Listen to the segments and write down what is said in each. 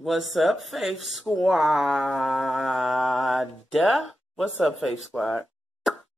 What's up, Faith Squad? What's up, Faith Squad?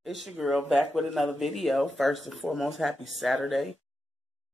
It's your girl back with another video. First and foremost, happy Saturday.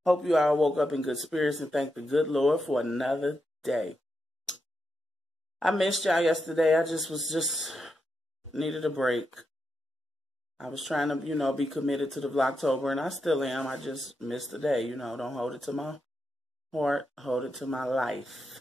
Hope you all woke up in good spirits and thank the good Lord for another day. I missed y'all yesterday. I just was just needed a break. I was trying to, you know, be committed to the Vlogtober, and I still am. I just missed the day, you know. Don't hold it to my heart, hold it to my life.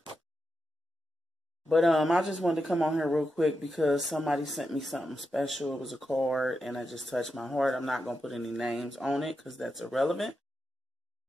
But um, I just wanted to come on here real quick because somebody sent me something special. It was a card, and I just touched my heart. I'm not gonna put any names on it because that's irrelevant.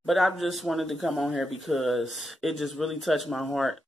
But I just wanted to come on here because it just really touched my heart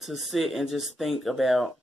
to sit and just think about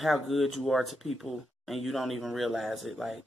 how good you are to people, and you don't even realize it. Like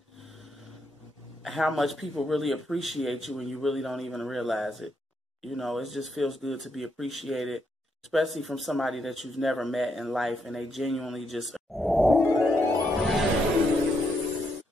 how much people really appreciate you, and you really don't even realize it. You know, it just feels good to be appreciated especially from somebody that you've never met in life and they genuinely just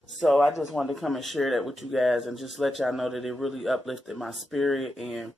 so I just wanted to come and share that with you guys and just let y'all know that it really uplifted my spirit and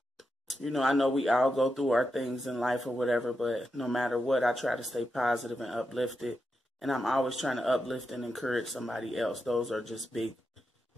you know, I know we all go through our things in life or whatever, but no matter what, I try to stay positive and uplifted. And I'm always trying to uplift and encourage somebody else. Those are just big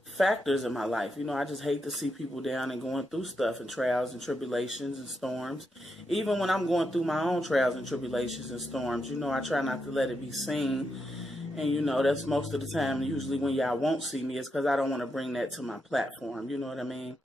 factors in my life. You know, I just hate to see people down and going through stuff and trials and tribulations and storms. Even when I'm going through my own trials and tribulations and storms, you know, I try not to let it be seen. And, you know, that's most of the time, usually when y'all won't see me, is because I don't want to bring that to my platform. You know what I mean?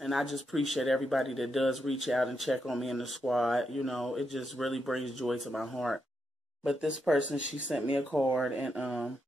And I just appreciate everybody that does reach out and check on me in the squad. You know, it just really brings joy to my heart. But this person, she sent me a card and, um,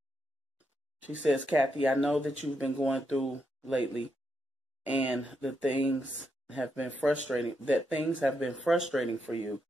she says, Kathy, I know that you've been going through lately and the things have been frustrating, that things have been frustrating for you.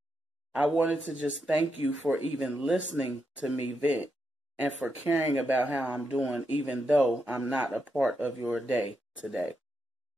I wanted to just thank you for even listening to me vent and for caring about how I'm doing, even though I'm not a part of your day today.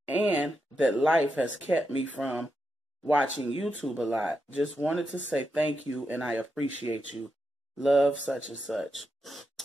And that life has kept me from watching YouTube a lot. Just wanted to say thank you and I appreciate you. Love such and such.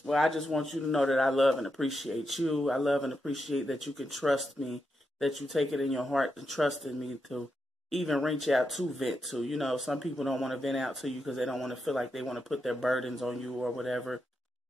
Well, I just want you to know that I love and appreciate you. I love and appreciate that you can trust me, that you take it in your heart and trust in me to even reach out to vent to. You know, some people don't want to vent out to you because they don't want to feel like they want to put their burdens on you or whatever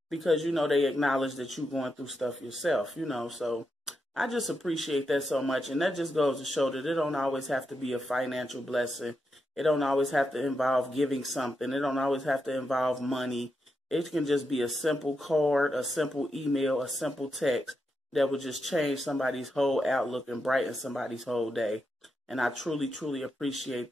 because, you know, they acknowledge that you're going through stuff yourself, you know. So I just appreciate that so much. And that just goes to show that it don't always have to be a financial blessing. It don't always have to involve giving something. It don't always have to involve money. It can just be a simple card, a simple email, a simple text that would just change somebody's whole outlook and brighten somebody's whole day. And I truly, truly appreciate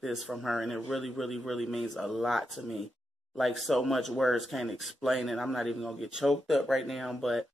this from her. And it really, really, really means a lot to me. Like so much words can't explain it. I'm not even going to get choked up right now, but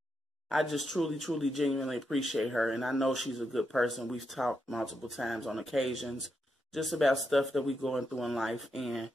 I just truly, truly, genuinely appreciate her. And I know she's a good person. We've talked multiple times on occasions just about stuff that we're going through in life. And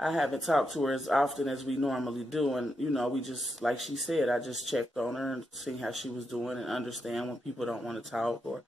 I haven't talked to her as often as we normally do. And, you know, we just, like she said, I just checked on her and see how she was doing and understand when people don't want to talk or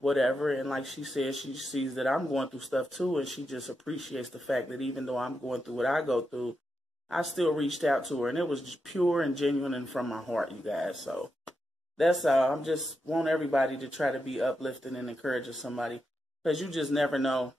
whatever. And like she said, she sees that I'm going through stuff too. And she just appreciates the fact that even though I'm going through what I go through, I still reached out to her. And it was pure and genuine and from my heart, you guys. So that's all. I'm just want everybody to try to be uplifting and encouraging somebody because you just never know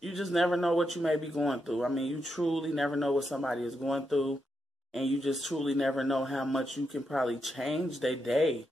you just never know what you may be going through. I mean, you truly never know what somebody is going through, and you just truly never know how much you can probably change their day,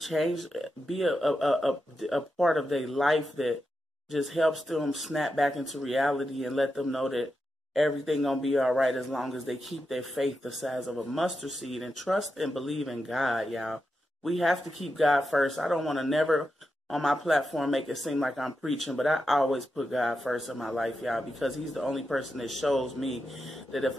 change, be a a, a, a part of their life that just helps them snap back into reality and let them know that everything gonna be all right as long as they keep their faith the size of a mustard seed and trust and believe in God, y'all. We have to keep God first. I don't want to never on my platform make it seem like I'm preaching, but I always put God first in my life, y'all, because He's the only person that shows me that if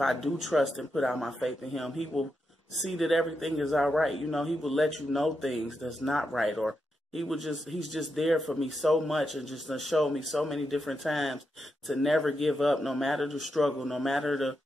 I do trust and put out my faith in Him, He will see that everything is all right. You know, He will let you know things that's not right, or He will just He's just there for me so much and just to show me so many different times to never give up, no matter the struggle, no matter the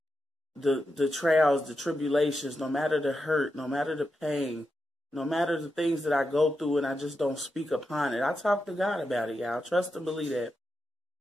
the the trials, the tribulations, no matter the hurt, no matter the pain no matter the things that I go through and I just don't speak upon it. I talk to God about it, y'all. Trust and believe that.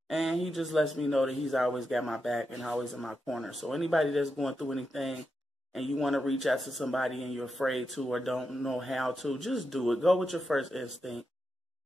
And he just lets me know that he's always got my back and always in my corner. So anybody that's going through anything and you want to reach out to somebody and you're afraid to or don't know how to, just do it. Go with your first instinct.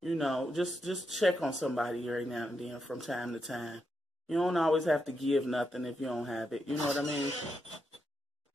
You know, just just check on somebody every now and then from time to time. You don't always have to give nothing if you don't have it. You know what I mean?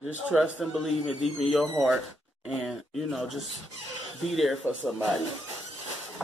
Just trust and believe it deep in your heart and, you know, just be there for somebody.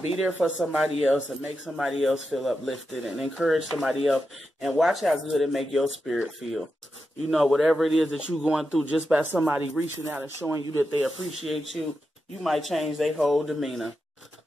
Be there for somebody else and make somebody else feel uplifted and encourage somebody else and watch how good it make your spirit feel. You know, whatever it is that you're going through, just by somebody reaching out and showing you that they appreciate you, you might change their whole demeanor.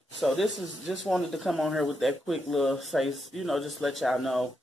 So this is just wanted to come on here with that quick little say, you know, just let y'all know,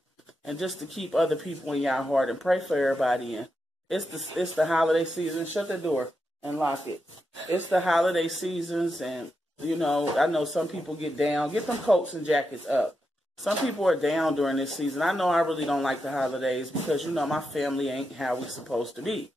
and just to keep other people in y'all heart and pray for everybody. And it's the it's the holiday season. Shut the door and lock it. It's the holiday seasons, and you know, I know some people get down. Get them coats and jackets up. Some people are down during this season. I know I really don't like the holidays because you know my family ain't how we supposed to be.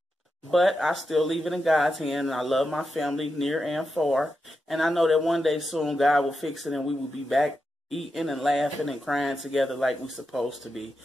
But I still leave it in God's hand, and I love my family near and far. And I know that one day soon God will fix it, and we will be back eating and laughing and crying together like we supposed to be.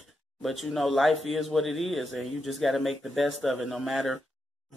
But you know, life is what it is, and you just got to make the best of it, no matter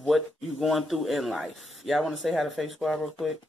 what you're going through in life. Y'all want to say hi to Faith Squad real quick?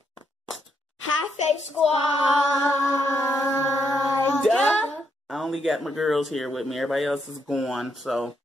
Hi, Faith Squad. Duh. I only got my girls here with me. Everybody else is gone, so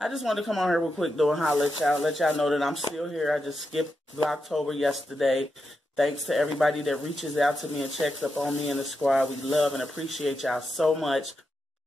I just wanted to come on here real quick though and holler at y'all, let y'all know that I'm still here. I just skipped Vlogtober yesterday. Thanks to everybody that reaches out to me and checks up on me and the squad. We love and appreciate y'all so much.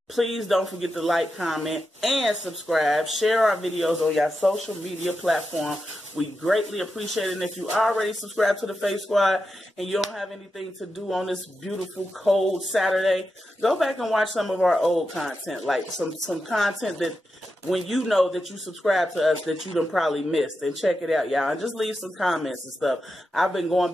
Please don't forget to like, comment, and subscribe. Share our videos on your social media platform. We greatly appreciate it. And if you already subscribed to the Faith Squad and you don't have anything to do on this beautiful, cold Saturday, go back and watch some of our old content, like some, some content that when you know that you subscribe to us that you done probably missed. And check it out, y'all. And just leave some comments and stuff. I've been going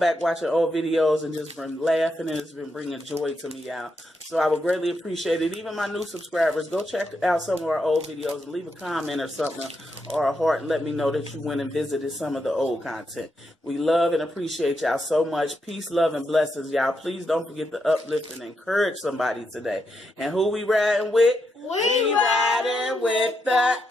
back watching old videos and just been laughing and it's been bringing joy to me, y'all. So I would greatly appreciate it. Even my new subscribers, go check out some of our old videos and leave a comment or something or a heart and let me know that you went and visited some of the old content. We love and appreciate y'all so much. Peace, love, and blessings, y'all. Please don't forget to uplift and encourage somebody today. And who we riding with? We, we riding with the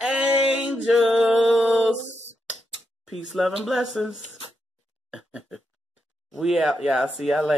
angels. Peace, love, and blessings. we out, y'all. See y'all later.